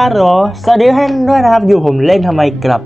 ฮัลโหลสวัสดีท่านด้วยนะครับ อยู่ผมเล่นทำไมกลับ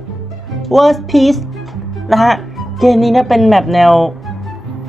Worst Piece นะฮะ เกมนี้นี่ยเป็นแมปแนว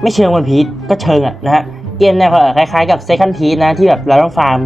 ไม่เชิงวันพีชก็เชิงอะนะฮะ เกมแนวคล้ายๆกับ Second Piece นะที่แบบเราต้องฟาร์ม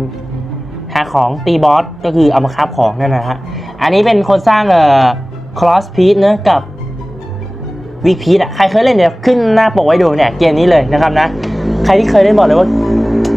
หาของตีบอสก็คือเอามาคาบของนั่นนะฮะ อันนี้เป็นคนสร้างเอ่อ Cross Piece เนอะกับวีพีอะใครเคยเล่นเดี๋ยวขึ้นหน้าปกไว้ดูเนี่ยเกมนี้เลยนะครับนะ ใครที่เคยเล่นบอกเลยว่า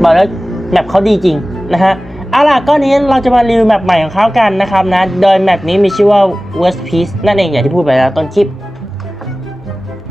บอกแล้วแมปเขาดีจริงนะฮะ เอาล่ะก็นี้เราจะมารีวิวแมปใหม่ของเขากันนะครับนะ โดยแมปนี้มีชื่อว่า West Piece นั่นเองอย่างที่พูดไปแล้วต้นคลิป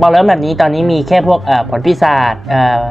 บอกแล้วแมปนี้ตอนนี้มีแค่พวกเอ่อผลปีศาจเอ่อ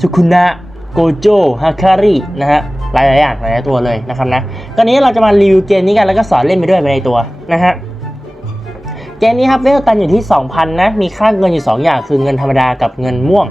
สุคุนะโกโจฮาคารินะฮะหลายๆอย่างหลายตัวเลยนะครับนะก็นี้เราจะมารีวิวเกมนี้กันแล้วก็สอนเล่นไปด้วยไปในตัวนะฮะเกมนี้ครับเวลตันอยู่ที่ 2,000 นะ มีค่าเงินอยู่ 2 อย่างคือเงินธรรมดากับเงินม่วง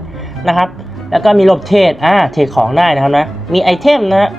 นะครับ แล้วก็มีลบเทรดอ่าเทรดของได้นะครับนะ มีไอเทมนะฮะ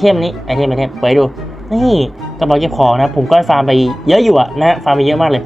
เทมนี้ไอเทมไอเทมเปิดดู นี่กระเป๋าเก็บของนะ ผมก็ฟาร์มไปเยอะอยู่อะนะฮะฟาร์มไปเยอะมากเลย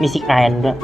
มีซิกไออันด้วย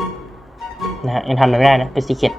นะฮะยังทำอะไรไม่ได้นะ เป็นซีเคด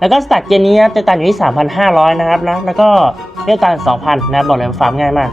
แล้วก็สตาร์เกมนี้นะจะตันอยู่ที่ 3,500 นะครับนะ แล้วก็เวลตัน2,000 นะบอกเลยฟาร์มง่ายมาก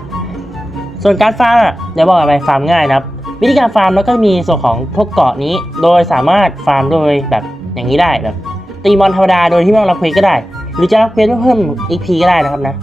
ส่วนการฟาร์มอะเดี๋ยวบอกอะไรฟาร์มง่ายนะครับ วิธีการฟาร์มแล้วก็มีส่วนของพวกเกาะนี้ โดยสามารถฟาร์มโดยแบบอย่างนี้ได้แบบตีมอนธรรมดาโดยที่ไม่ต้องรับเควสก็ได้ หรือจะรับเควสเพื่อเพิ่ม XP ก็ได้นะครับนะ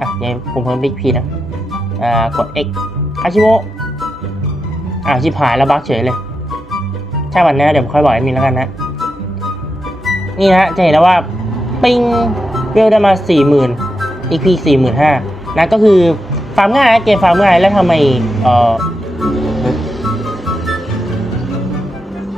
อะเดี๋ยผมเพิ่ม XP นะ อ่า กด X อาชิโมอะชิบหายแล้วบักเฉยเลยใช่วันนี้เดี๋ยวผมค่อยบอกให้มีแล้วกันนะ นี่นะฮะ จะเห็นแล้วว่า ปิงเวลได้มา40,000 XP 45,000นะก็คือฟาร์มง่ายเกมฟาร์มง่ายแล้วทำไมเอ่อ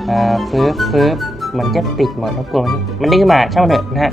อ่าฟื้บฟื้บมันจะปิดหมดแล้วกลัวมันมันได้ขึ้นมาช่างมันเถอะนะฮะ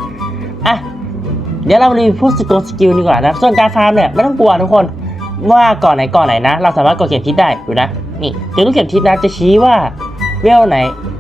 อะ เดี๋ยวเรามารีวิวพวกสกิลสกิลดีกว่านะส่วนการฟาร์มเนี่ยไม่ต้องกลัวทุกคนว่าก่อนไหนก่อนไหนนะ เราสามารถกดเข็มทิศได้ดูนะนี่ตัวลูกเข็มทิศนะจะชี้ว่าเวลไหน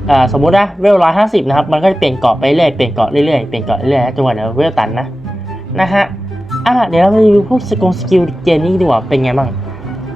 อ่าสมมุตินะเวลร้อยห้าสิบนะครับมันก็จะเปลี่ยนเกาะไปเรื่อยเปลี่ยนเกาะเรื่อยเปลี่ยนเกาะเรื่อยจนกว่าเดี๋ยวเวลตันนะนะฮะอะเดี๋ยวเรามารีวิวพวกสกิลสกิลเกมนี้ดีกว่าเป็นไงบ้าง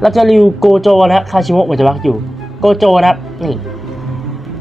เราจะรีวิวโกโจนะคาชิโมะเหมือนจะวักอยู่โกโจนะครับนี่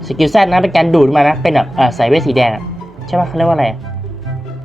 สกิลแซดนะเป็นการดูดมานะเป็นแบบเอ่อใส่เวทสีแดงใช่ปะเขาเรียกว่าอะไร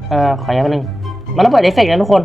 เอ่อขอย้ำนิดนึง มันต้องเปิดเอฟเฟกต์นะทุกคน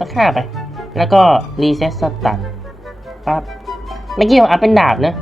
สักห้าไป แล้วก็รีเซ็ตสตาร์ทปั๊บเมื่อกี้ผมอัพเป็นดาบเนอะ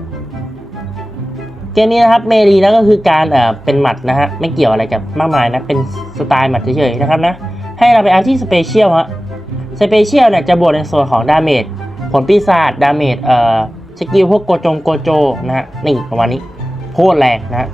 เกมนี้นะครับเมรีนะก็คือการเอ่อเป็นหมัดนะฮะไม่เกี่ยวอะไรกับมากมายนะเป็นสไตล์หมัดเฉยๆนะครับนะให้เราไปอัพที่สเปเชียลฮะสเปเชียลเนี่ยจะบวกในส่วนของดาเมจผลปีศาจดาเมจเอ่อสกิลพวกโกจงโกโจนะฮะนี่ประมาณนี้โคตรแรงนะ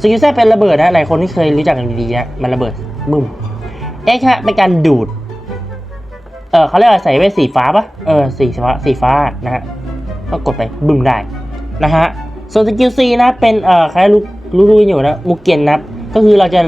สกิลแซดเป็นระเบิดนะหลายคนที่เคยรู้จักกันดีๆนะมันระเบิดบึ้ม เอ็กซ์ฮะเป็นการดูด เออเขาเรียกว่าใส่เวทสีฟ้าปะเออสีฟ้าสีฟ้านะฮะก็กดไปบึ้มได้นะฮะส่วนสกิลซีนะเป็นเอ่อใครรู้รู้รู้อยู่นะมุกเกนนะก็คือเราจะ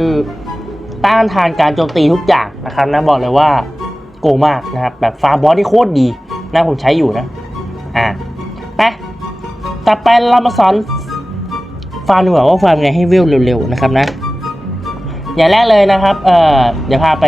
ต้านทานการโจมตีทุกอย่างนะครับนะบอกเลยว่าโกมากนะครับแบบฟาบอสที่โคตรดีนะผมใช้อยู่นะอ่าไปต่อไปเรามาสอนฟาร์มดีกว่าว่าฟาร์มไงให้เวลเร็วๆนะครับนะ อย่างแรกเลยนะครับ เอ่อ เดี๋ยวพาไป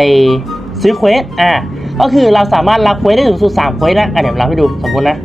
ซื้อเควส อ่าก็คือเราสามารถรับเควสได้ถึงสุดสามเควสนะ อะเดี๋ยวรับให้ดูสมมตินะ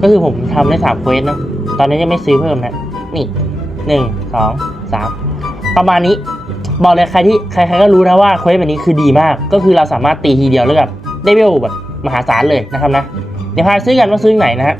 ก็คือผมทำได้สามเควสเนะตอนนี้ยังไม่ซื้อเพิ่มนะ นี่หนึ่งสองสามประมาณนี้ บอกเลยใครที่ใครๆก็รู้นะว่าเควสแบบนี้คือดีมาก ก็คือเราสามารถตีทีเดียวแล้วกับได้เวลแบบมหาศาลเลยนะครับนะ เดี๋ยวพาซื้อกันว่าซื้อไหนนะฮะ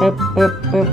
ปึ๊บปึ๊บปึ๊บ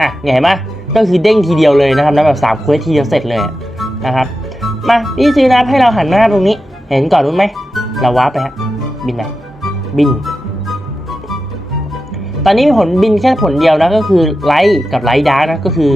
อะเห็นไหมก็คือเด้งทีเดียวเลยนะครับนะแบบสามเควสทีเดียวเสร็จเลยนะครับ มาพี่ซื้อนะครับให้เราหันหน้าตรงนี้ เห็นก่อนรู้ไหมเราวาร์ปไปฮะบินไหนบิน ตอนนี้มีผลบินแค่ผลเดียวนะก็คือไลท์กับไลท์ดาร์กนะก็คือ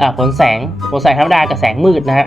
อผลแสงผลแสงธรรมดากับแสงมืดนะฮะ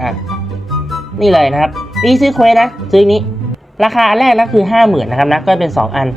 อ่านี่เลยนะครับนี่ซื้อเควสนะซื้อนี้ ราคาอันแรกนะคือห้าหมื่นนะครับนะก็เป็นสองอัน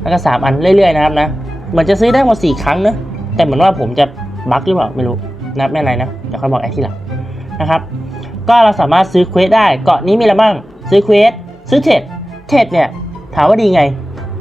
แล้วก็สามอันเรื่อยๆนะครับนะเหมือนจะซื้อได้หมดสี่ครั้งเนอะแต่เหมือนว่าผมจะบั๊กหรือเปล่าไม่รู้นะไม่อะไรนะเดี๋ยวค่อยบอกไอ้ที่หลัง นะครับ ก็เราสามารถซื้อเควสได้ เกาะนี้มีอะไรบ้าง ซื้อเควส ซื้อเทรด เทรดเนี่ยถามว่าดีไง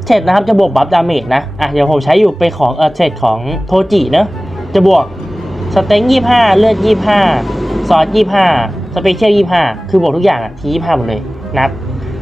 เทรดนะครับจะบวกบัฟดาเมจนะ อะเดี๋ยวผมใช้อยู่เป็นของเออเทรดของโทจิเนะจะบวกสเต็งยี่ห้าเลือดยี่ห้าซอสยี่ห้าสเปเชียลยี่ห้าคือบวกทุกอย่างอะทียี่ห้าหมดเลยนะครับ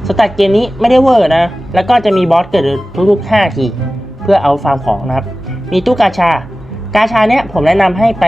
สแตทเกมนี้ไม่ได้เวอร์นะ แล้วก็จะมีบอสเกิดทุกๆ5ทีเพื่อเอาฟาร์มของนะครับ มีตู้กาชา กาชาเนี้ยผมแนะนำให้ไป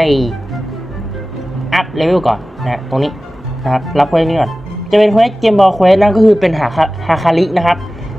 อัพเลเวลก่อน นะตรงนี้นะครับรับเควสนี้ก่อนจะเป็นเควสเกมบอลเควสนั่นก็คือเป็นหาคาฮาคารินะครับ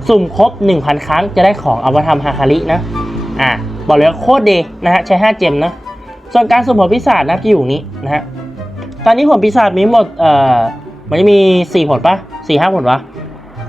สุ่มครบ 1,000 ครั้งจะได้ของเอามาทำฮาคารินะอะบอกเลยว่าโคตรเดนะฮะใช้ 5 เจมนะส่วนการสุ่มผลพิศาจนะครับจะอยู่นี้นะฮะตอนนี้ผลปีศาจมีหมดเอ่อมันจะมี 4 ผลปะสี่ห้าผลวะ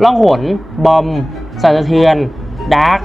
ล่องหนบอมสั่นสะเทือนดาร์ก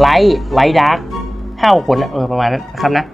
ไลท์ไลท์ดาร์กห้าผลนะเออประมาณนั้นครับนะ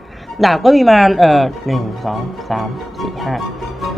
ดาบก็มีมาเอ่อหนึ่งสองสามสี่ห้า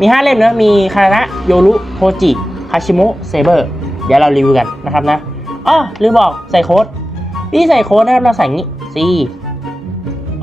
มีห้าเล่มนะมีคาระโยรุโทจิคาชิโมเซเบอร์เดี๋ยวเรารีวิวกันนะครับนะอ๋อลืมบอกใส่โค้ดพี่ใส่โค้ดนะครับเราใส่งี้ C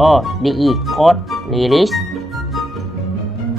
O D E โค้ด release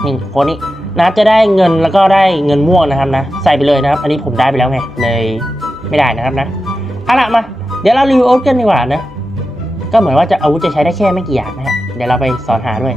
นี่โค้ดนี้นะจะได้เงินแล้วก็ได้เงินม่วงนะครับนะ ใส่ไปเลยนะครับ อันนี้ผมได้ไปแล้วไงเลยไม่ได้นะครับนะเอาละมา เดี๋ยวเรารีวิวอาวุธกันดีกว่านะ ก็เหมือนว่าจะอาวุธจะใช้ได้แค่ไม่กี่อย่างนะฮะ เดี๋ยวเราไปสอนหาด้วย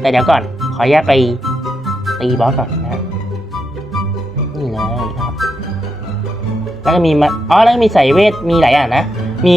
แต่เดี๋ยวก่อน ขออนุญาตไปตีบอสก่อนนะ นี่เลยนะครับ แล้วก็มีมาอ๋อแล้วก็มีสายเวท มีหลายอย่างนะ มี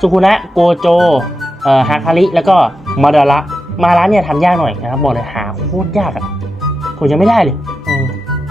สุคุนะ โกโจ เอ่อ ฮาคาริ แล้วก็มาดาระมาระเนี่ยทำยากหน่อยนะครับบอกเลยหาโคตรยากอะผมยังไม่ได้เลย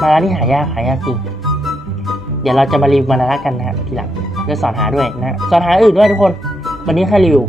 มาระนี่หายากหายากจริง เดี๋ยวเราจะมารีวิวมาระกันนะทีหลังจะสอนหาด้วยนะฮะสอนหาอื่นด้วยทุกคน วันนี้แค่รีวิว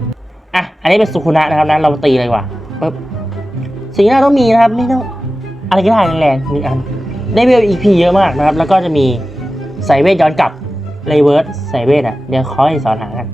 อะ อันนี้เป็นสุคุนะนะครับนะเราตีเลยว่าปึ๊บสิ่งที่เราต้องมีนะครับไม่ต้องอะไรก็ได้แรงๆมีอัน ได้เวล EP เยอะมากนะครับ แล้วก็จะมีใส่เวทย้อนกลับเลเวิร์สใส่เวทอะ เดี๋ยวขอให้สอนหากัน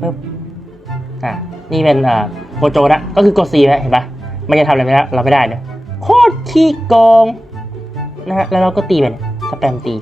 ปึ๊บอะ นี่เป็นอ่าโกโจนะ ก็คือกด C นะเห็นปะมันจะทำอะไรไม่ได้เราไม่ได้เนี่ยโคตรขี้โกงนะฮะ แล้วเราก็ตีไปเนี่ยสแปมตี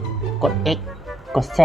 กด X กด Z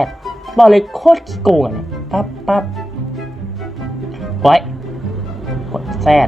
บอกเลยโคตรขี้โกงอะเนี่ยปั๊บปั๊บไว้ ดแซด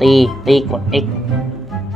ตี ตีกด X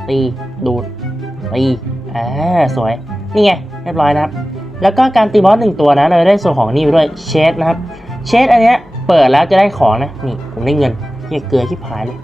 ตี ดูด ตีอ่าสวย นี่ไง เรียบร้อยนะครับ แล้วก็การตีบอสหนึ่งตัวนะ เราได้ส่วนของนี่ด้วยเชดนะครับ เชดอันเนี้ยเปิดแล้วจะได้ของนะ นี่ ผมได้เงินเฮียเกลือที่ผายเลย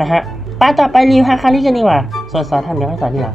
นะฮะไปต่อไปรีวิวฮาคาริกันดีกว่า ส่วนซอสทำเดี๋ยวให้สอนที่หลัง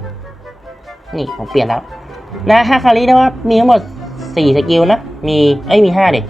นี่ผมเปลี่ยนแล้ว นะฮาคารินะว่ามีทั้งหมด 4 สกิลนะ มี เอ้ย มี 5เด็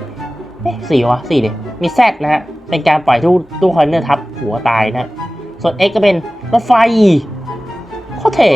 เอ๊ะสี่วะสี่เด็มี Z นะฮะ เป็นการปล่อยตู้ตู้คอนเนอร์ทับหัวตายนะ ส่วน X ก็เป็นรถไฟโคตรเท่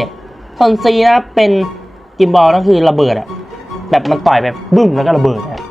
ส่วน C นะเป็นกิมบอลนั่นคือระเบิดอะแบบมันต่อยแบบบึ้มแล้วก็ระเบิดนะ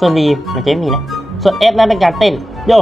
ส่วน D มันจะไม่มีนะ ส่วน F นั้นเป็นการเต้นโย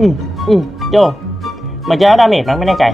อืมอืมโยมันจะเอาดาเมจมั้งไม่แน่ใจ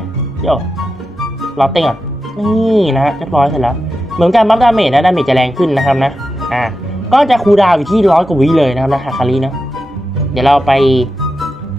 โยรอเต้นก่อนนี่นะฮะเรียบร้อยเสร็จแล้ว เหมือนการบัฟดาเมจนะดาเมจจะแรงขึ้นนะครับนะอ่าก็จะคูลดาวอยู่ที่ร้อยกว่าวิเลยนะครับนะฮาคารินะเดี๋ยวเราไป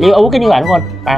รีวิวอาวุธกันดีกว่าทุกคนไป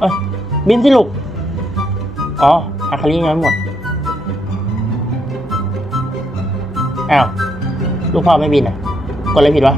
เอ้ยบินสิลูกอ๋อฮาคาริยังไม่หมด อ้าว ลูกพ่อไม่บินอะ กดอะไรผิดวะ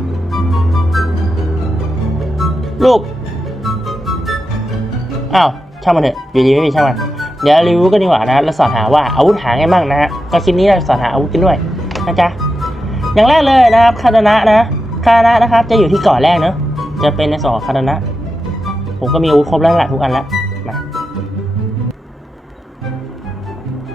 ลูก อ้าว ช่างมันเถอะ อยู่ดีไม่มีช่างมัน เดี๋ยวรีวิวกันดีกว่านะ แล้วสอนหาว่าอาวุธหาไงบ้างนะฮะ ก็คลิปนี้เราสอนหาอาวุธกันด้วยนะจ๊ะ อย่างแรกเลยนะครับคาตานะนะ คาตานะนะครับ จะอยู่ที่เกาะแรกเนอะจะเป็นในสองคาตานะผมก็มีอาวุธครบแล้วแหละทุกอันล้วมา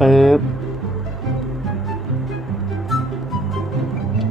ปึ๊บ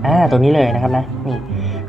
อ่าตัวนี้เลยนะครับนะนี่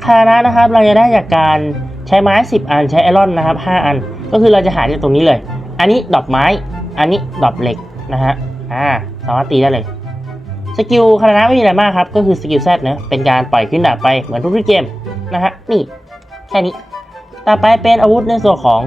คาตานะนะครับเราจะได้จากการใช้ไม้ 10 อันใช้ไอรอนนะครับ 5 อัน ก็คือเราจะหาจากตรงนี้เลย อันนี้ดอกไม้ อันนี้ดอกเหล็กนะฮะอ่าสามารถตีได้เลย สกิลคารานะไม่มีอะไรมากครับ ก็คือสกิลแซดนะเป็นการปล่อยขึ้นดาบไปเหมือนทุกๆเกมนะฮะนี่แค่นี้ ต่อไปเป็นอาวุธในส่วนของ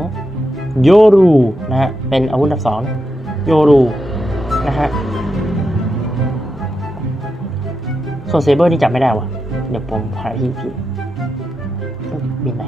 โยรูนะฮะเป็นอาวุธดับสองโยรูนะฮะส่วนเซเบอร์นี่จับไม่ได้วะเดี๋ยวผมหาที่ผิดบินไหน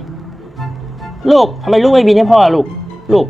ลูกทำไมลูกไม่บินให้พ่อลูก ลูก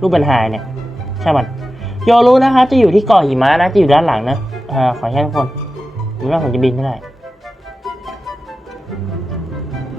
ลูกเป็นหายเนี่ย ใช่มันโยรูนะครับจะอยู่ที่เกาะหิมะนะจะอยู่ด้านหลังนะ อ่าขออนุญาตทุกคนผมว่าผมจะบินไม่ได้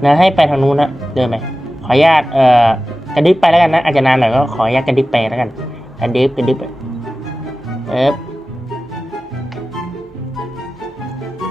นะให้ไปทางนู้นนะเดินไหมขออนุญาตเอ่อกระดิบไปแล้วกันนะอาจจะนานหน่อยก็ขออนุญาตกระดิบไปแล้วกันกระดิบกระดิบเอ๊บ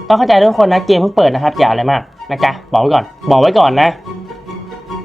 ต้องเข้าใจทุกคนนะเกมเพิ่งเปิดนะครับอย่าอะไรมากนะจ๊ะบอกไว้ก่อน บอกไว้ก่อนนะ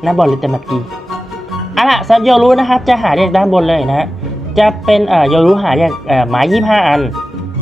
นะบอลเลยเต็มแบบดีเอาล่ะซับโยรู้นะครับ จะหาเรียกด้านบนเลยนะฮะจะเป็นเอ่อโยรู้หาจากเอ่อไม้ยี่ห้าอัน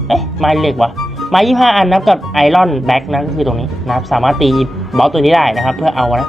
เอ๊ะไม้เล็กวะไม้ยี่ห้าอันนับกับไอรอนแบ็กนะก็คือตรงนี้นะครับสามารถตีบอสตัวนี้ได้นะครับ เพื่อเอานะ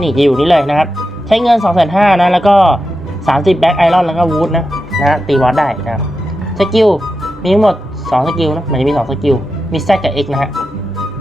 นี่จะอยู่นี่เลยนะครับ ใช้เงิน 2 5 0 0 0นะแล้วก็ 30แบ็กไอรอนแล้วก็วูดนะนะตีบอสได้นะครับสกิลมีทั้งหมดสองสกิลนะมันจะมีสองสกิล มี Z กับ X นะฮะ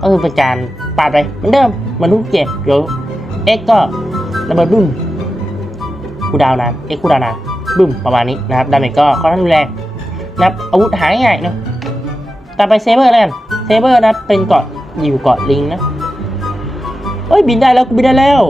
ก็คือเป็นการปาดไปเหมือนเดิมเหมันทุกเกมเดี๋ยว X ก็ระเบิดบึ้มคูดาวน์นาน X คูดาวน์นานบึ้มประมาณนี้นะครับดาเมจก็ค่อนข้างรุนแรง นะครับอาวุธหายง่ายเนอะต่อไปเซเบอร์แล้วกันเซเบอร์นะเป็นเกาะอยู่เกาะลิงนะเอ้ยบินได้แล้วกูบินได้แล้ว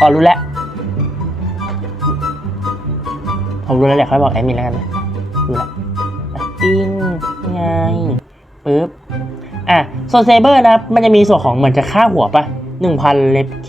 อ๋อรู้แล้วผมรู้แล้วแหละเขาบอกแอดมินแล้วกันนะรู้แล้วอะบินยังไงปึ๊บอะโซนเซเบอร์นะครับมันจะมีส่วนของเหมือนจะค่าหัวปะหนึ่งพันเลฟเค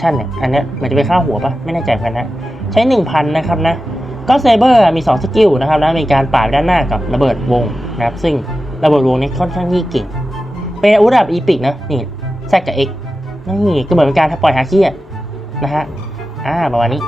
ชั่นเนี่ยอันเนี้ยเหมันจะเป็นค่าหัวปะไม่แน่ใจเหมือนกันนะ ใช้1,000นะครับนะ ก็เซเบอร์มี 2 สกิลนะครับนะมีการปาดด้านหน้ากับระเบิดวงนะครับ ซึ่งระเบิดวงนี้ค่อนข้างที่เก่ง เป็นอาวุธแบบอีพิกนะนี่แซกกับ X นี่ก็เหมือนเป็นการปล่อยฮาคิอะนะฮะอ่าประมาณนี้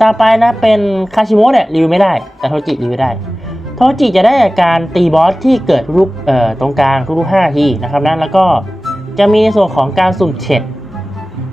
ต่อไปนะเป็นคาชิโมะเนี่ยรีวิวไม่ได้ แต่โทจิรีวิวได้โทจิจะได้จาการตีบอสที่เกิดรูปเอ่อตรงกลางทุกๆ5ทีนะครับนะแล้วก็จะมีในส่วนของการสุ่มเฉด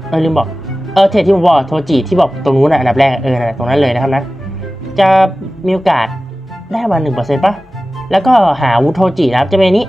เออลืมบอกเออเทรดที่ผมบอกโทจิที่บอกตรงนู้นน่ะอันดับแรกเออนะตรงนั้นเลยนะครับนะ จะมีโอกาสได้มาหนึ่งเปอร์เซ็นต์ป่ะแล้วก็หาวุโทจินะครับจะเป็นนี้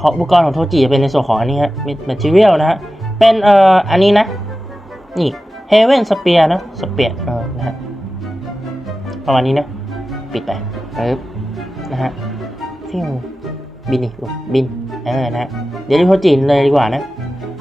ของอุปกรณ์ของโทจิจะเป็นในส่วนของอันนี้ฮะแมทเทียลนะฮะ เป็นเอ่ออันนี้นะ นี่เฮเวนสเปียนะสเปียเออนะฮะประมาณนี้นะ ปิดไปปึ๊บนะฮะฟิวบินนี่ลูกบินเออนะฮะเดี๋ยวดูโทจิเลยดีกว่านะ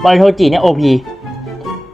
บอลโทจิเนี่ยโอพี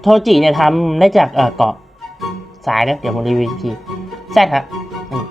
โทจิเนี่ยทำได้จากเอ่อเกาะ สายนะ เดี๋ยวผมรีวิวอีกทีแซดฮะอืม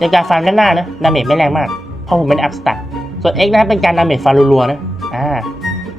จาการฟาร์มด้านหน้านะดาเมจไม่แรงมาก เพราะผมเป็นอัพสตัดส่วน X นะเป็นการดาเมจฟารัวๆนะ อ่า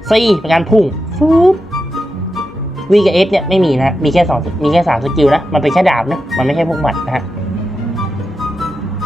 C เป็นการพุ่งฟึบ V กับ S เนี่ยไม่มีนะมีแค่สองมีแค่สามสกิลนะ มันเป็นแค่ดาบนะ มันไม่ใช่พวกหมัดนะฮะ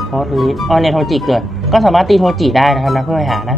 เพราะนี้อ๋อเนี่ยโทจิเกิด ก็สามารถตีโทจิได้นะครับนะเพื่อไปหานะ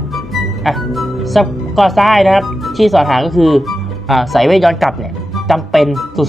อะสกอร์ซ้ายนะครับ ที่สอนหาก็คือ อ่าสายเวทย้อนกลับเนี่ยจำเป็น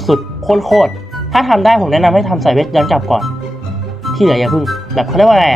สุดๆ โคตรๆ ถ้าทำได้ผมแนะนำให้ทำสายเวทย้อนกลับก่อน ที่เหลืออย่าพึ่ง แบบเขาเรียกว่าอะไร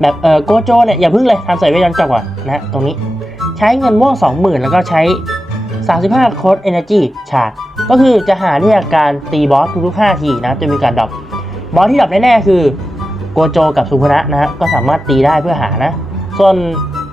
แบบเออโกโจเนี่ยอย่าพึ่งเลยทำสายเวทย้อนกลับก่อนนะฮะตรงนี้ใช้เงินม่วง20,000 แล้วก็ใช้ 35โค้ด Energy ชาร์จก็คือจะหาที่จากการตีบอสทุกๆ5ทีนะจะมีการดรอปบอสที่ดรอปแน่ๆคือโกโจกับสุภนะนะฮะก็สามารถตีได้เพื่อหานะ ส่วน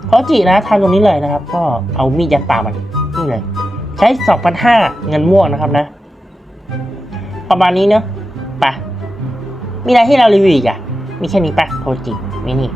โทจินะทำตรงนี้เลยนะครับ ก็เอามีดยัดปากมันนี่เลย ใช้ 2,500 เงินม่วงนะครับนะ ประมาณนี้เนอะปะมีอะไรให้เรารีวิวอีกอะมีแค่นี้ปะโทจิไมินี่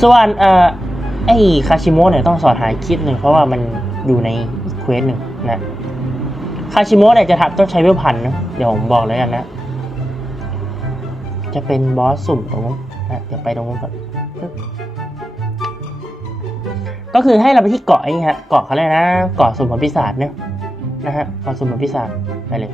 ส่วนเอ่อไอ้คาชิโมะเนี่ยต้องสอนหาคลิปหนึ่งเพราะว่ามันอยู่ในอีกเควสหนึ่งนะคาชิโมะเนี่ยจะทับต้องใช้เวลพันนะเดี๋ยวผมบอกเลยกันนะ จะเป็นบอสสุ่มตรงนู้นนะเดี๋ยวไปตรงนู้นก่อนก็คือให้เราไปที่เกาะไอ้นี่ฮะเกาะเขาเลยนะเกาะสุ่มผลปีศาจเนี่ยนะฮะเกาะสุ่มผลปีศาจไปเลย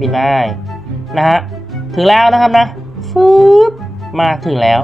บินได้นะฮะถึงแล้วนะครับนะฟืบมาถึงแล้ว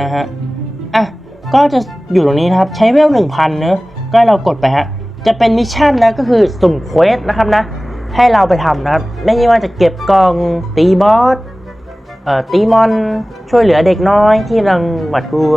นะฮะอะก็จะอยู่ตรงนี้นะครับใช้เวลหนึ่งพันเนอะก็ให้เรากดไปฮะจะเป็นมิชชั่นนะก็คือสุ่มเควสนะครับนะให้เราไปทำนะครับไม่ว่าจะเก็บกองตีบอสเอ่อตีมอนช่วยเหลือเด็กน้อยที่กำลังหวาดกลัว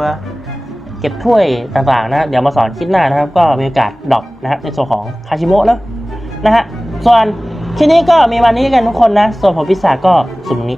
เก็บถ้วยต่างๆนะเดี๋ยวมาสอนคลิดหน้านะครับ ก็มีโอกาสดรอปนะครับในส่วนของคาชิโมะเนอะนะฮะส่วน คลิปนี้ก็มีวันนี้กันทุกคนนะ ส่วนของพิซาก็สุ่มนี้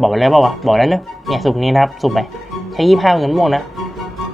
บอกไปแล้วป่าวะบอกแล้วเนอะเนี่ยสุ่มนี้นะครับ สุ่มไป ใช้ยี่ห้าเงินม่วงนะ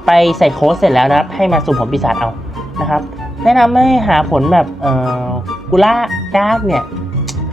ไปใส่โค้ดเสร็จแล้วนะครับ ให้มาสุ่มผลปีศาเอานะครับ แนะนำให้หาผลแบบเอ่อกุล่าดาร์กเนี่ย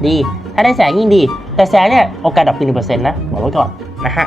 ดี ถ้าได้แสงยิ่งดี แต่แสงเนี่ยโอกาสดับคือหนึ่งเปอร์เซ็นต์นะ บอกไว้ก่อนนะฮะ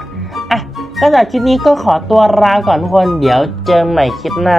อะก็สำหรับคลิปนี้ก็ขอตัวลาก่อนทุกคน เดี๋ยวเจอใหม่คลิปหน้า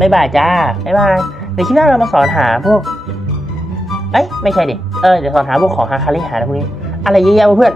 บ๊ายบายจ้าบ๊ายบายในคลิปหน้าเรามาสอนหาพวก เอ้ยไม่ใช่ดิ เออเดี๋ยวสอนหาพวกของฮาคาริหาอะพวกนี้ อะไรเยอะแยะเพื่อน